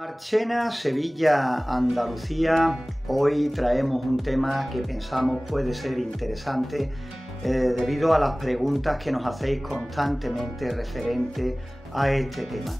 Marchena, Sevilla, Andalucía. Hoy traemos un tema que pensamos puede ser interesante eh, debido a las preguntas que nos hacéis constantemente referente a este tema.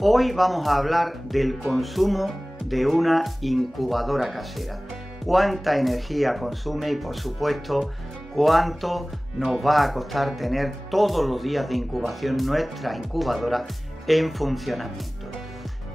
Hoy vamos a hablar del consumo de una incubadora casera. Cuánta energía consume y por supuesto cuánto nos va a costar tener todos los días de incubación nuestra incubadora en funcionamiento.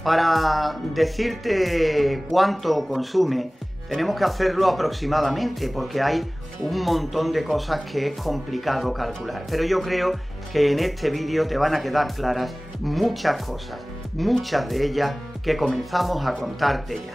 Para decirte cuánto consume, tenemos que hacerlo aproximadamente porque hay un montón de cosas que es complicado calcular. Pero yo creo que en este vídeo te van a quedar claras muchas cosas, muchas de ellas que comenzamos a contarte ya.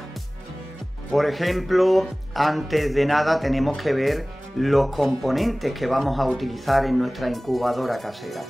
Por ejemplo, antes de nada tenemos que ver los componentes que vamos a utilizar en nuestra incubadora casera.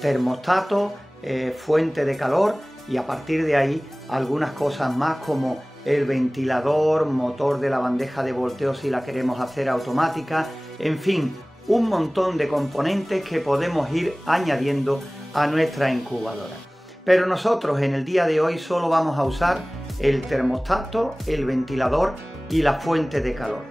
Termostato, eh, fuente de calor y a partir de ahí algunas cosas más como el ventilador, motor de la bandeja de volteo si la queremos hacer automática, en fin, un montón de componentes que podemos ir añadiendo a nuestra incubadora. Pero nosotros en el día de hoy solo vamos a usar el termostato, el ventilador y la fuente de calor.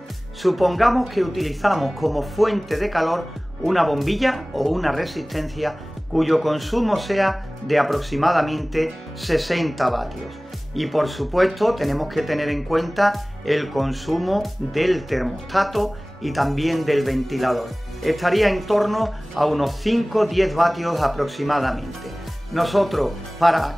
Supongamos que utilizamos como fuente de calor una bombilla o una resistencia cuyo consumo sea de aproximadamente 60 vatios. Y por supuesto tenemos que tener en cuenta el consumo del termostato y también del ventilador. Estaría en torno a unos 5-10 vatios aproximadamente. Nosotros para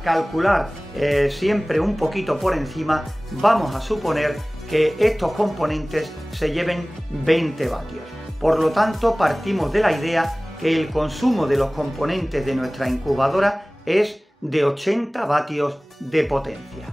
calcular eh, siempre un poquito por encima vamos a suponer que estos componentes se lleven 20 vatios. Por lo tanto partimos de la idea que el consumo de los componentes de nuestra incubadora es de 80 vatios de potencia.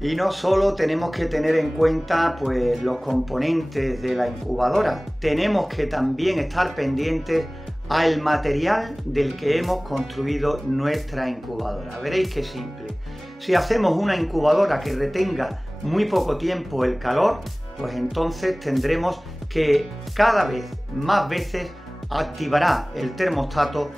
Y no solo tenemos que tener en cuenta pues, los componentes de la incubadora, tenemos que también estar pendientes al material del que hemos construido nuestra incubadora. Veréis qué simple. Si hacemos una incubadora que retenga muy poco tiempo el calor, pues entonces tendremos que cada vez más veces activará el termostato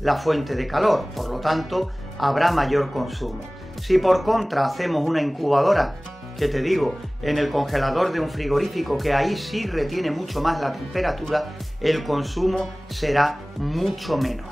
la fuente de calor, por lo tanto habrá mayor consumo. Si por contra hacemos una incubadora, que te digo, en el congelador de un frigorífico, que ahí sí retiene mucho más la temperatura, el consumo será mucho menos.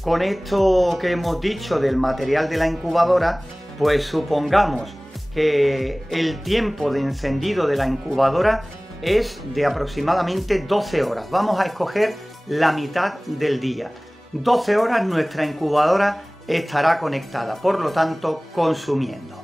Con esto que hemos dicho del material de la incubadora, pues supongamos que el tiempo de encendido de la incubadora es de aproximadamente 12 horas. Vamos a escoger la mitad del día. 12 horas nuestra incubadora estará conectada, por lo tanto consumiendo.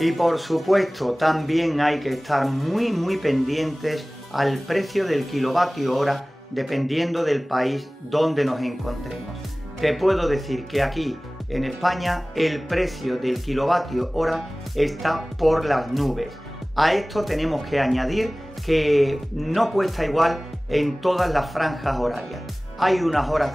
Y por supuesto también hay que estar muy muy pendientes al precio del kilovatio hora dependiendo del país donde nos encontremos. Te puedo decir que aquí en España el precio del kilovatio hora está por las nubes. A esto tenemos que añadir que no cuesta igual en todas las franjas horarias. Hay unas horas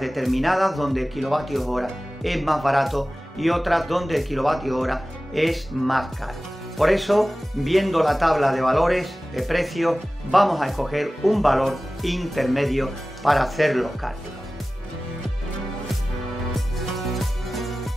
determinadas donde el kilovatio hora es más barato y otras donde el kilovatio hora es más caro. Por eso, viendo la tabla de valores, de precios, vamos a escoger un valor intermedio para hacer los cálculos.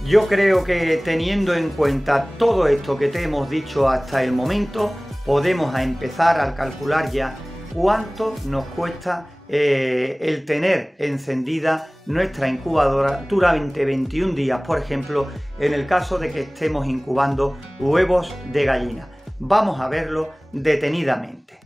Yo creo que teniendo en cuenta todo esto que te hemos dicho hasta el momento, podemos empezar a calcular ya cuánto nos cuesta eh, el tener encendida nuestra incubadora durante 21 días, por ejemplo, en el caso de que estemos incubando huevos de gallina. Vamos a verlo detenidamente.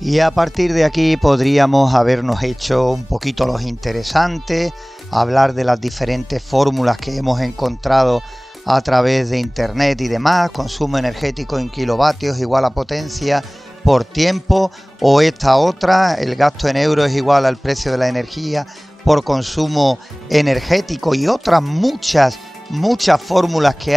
Y a partir de aquí podríamos habernos hecho un poquito los interesantes, hablar de las diferentes fórmulas que hemos encontrado a través de internet y demás, consumo energético en kilovatios igual a potencia por tiempo o esta otra, el gasto en euros es igual al precio de la energía por consumo energético y otras muchas, muchas fórmulas que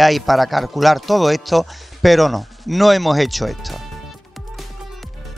hay para calcular todo esto, pero no, no hemos hecho esto.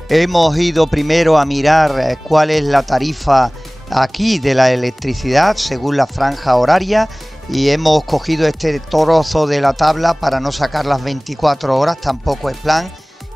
Hemos ido primero a mirar eh, cuál es la tarifa aquí de la electricidad según la franja horaria y hemos cogido este trozo de la tabla para no sacar las 24 horas, tampoco es plan.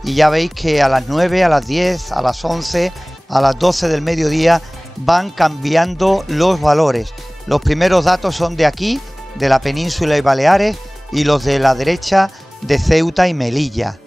Y ya veis que a las 9, a las 10, a las 11, a las 12 del mediodía van cambiando los valores. Los primeros datos son de aquí, de la península y Baleares y los de la derecha de Ceuta y Melilla.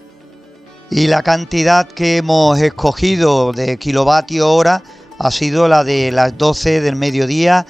Y la cantidad que hemos escogido de kilovatio hora ha sido la de las 12 del mediodía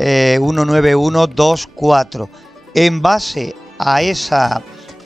0,19124. En base a, esa,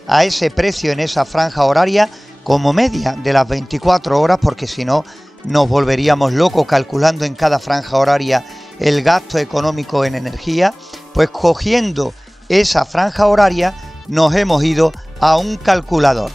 a ese precio en esa franja horaria como media de las 24 horas, porque si no nos volveríamos locos calculando en cada franja horaria el gasto económico en energía, pues cogiendo esa franja horaria nos hemos ido a un calculador.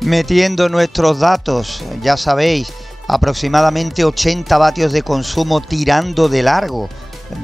Metiendo nuestros datos, ya sabéis, aproximadamente 80 vatios de consumo tirando de largo,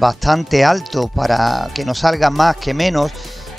bastante alto para que nos salga más que menos,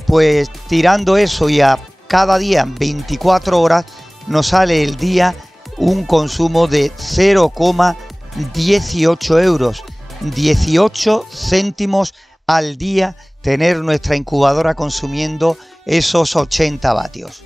pues tirando eso y a cada día 24 horas nos sale el día un consumo de 0,18 euros, 18 céntimos al día tener nuestra incubadora consumiendo esos 80 vatios.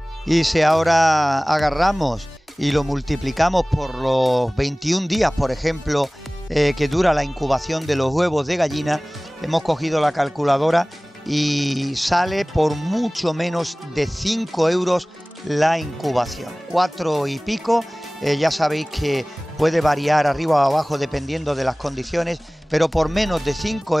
Y si ahora agarramos y lo multiplicamos por los 21 días, por ejemplo, eh, que dura la incubación de los huevos de gallina, hemos cogido la calculadora y sale por mucho menos de 5 euros la incubación. 4 y pico, eh, ya sabéis que puede variar arriba o abajo dependiendo de las condiciones, pero por menos de 5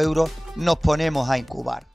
euros nos ponemos a incubar.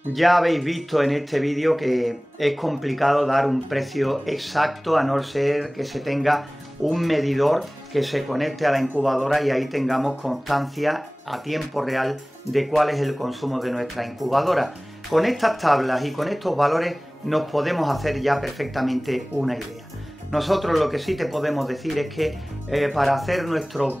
Ya habéis visto en este vídeo que es complicado dar un precio exacto a no ser que se tenga un medidor que se conecte a la incubadora y ahí tengamos constancia a tiempo real de cuál es el consumo de nuestra incubadora. Con estas tablas y con estos valores nos podemos hacer ya perfectamente una idea. Nosotros lo que sí te podemos decir es que eh, para hacer nuestros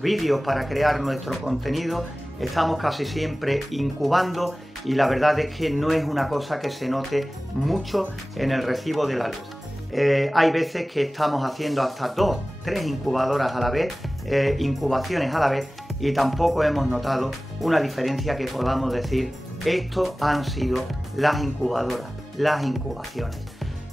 vídeos, para crear nuestro contenido, estamos casi siempre incubando y la verdad es que no es una cosa que se note mucho en el recibo de la luz. Eh, hay veces que estamos haciendo hasta dos, tres incubadoras a la vez, eh, incubaciones a la vez y tampoco hemos notado una diferencia que podamos decir esto han sido las incubadoras, las incubaciones.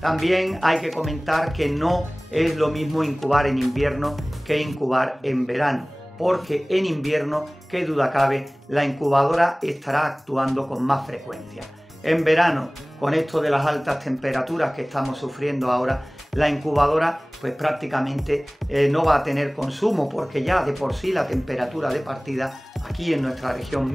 También hay que comentar que no es lo mismo incubar en invierno que incubar en verano porque en invierno, qué duda cabe, la incubadora estará actuando con más frecuencia. En verano, con esto de las altas temperaturas que estamos sufriendo ahora, la incubadora pues prácticamente eh, no va a tener consumo porque ya de por sí la temperatura de partida aquí en nuestra región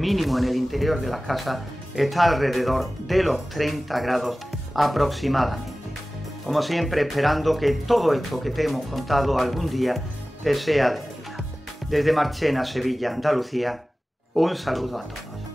mínimo en el interior de las casas está alrededor de los 30 grados aproximadamente. Como siempre esperando que todo esto que te hemos contado algún día te sea de desde Marchena, Sevilla, Andalucía, un saludo a todos.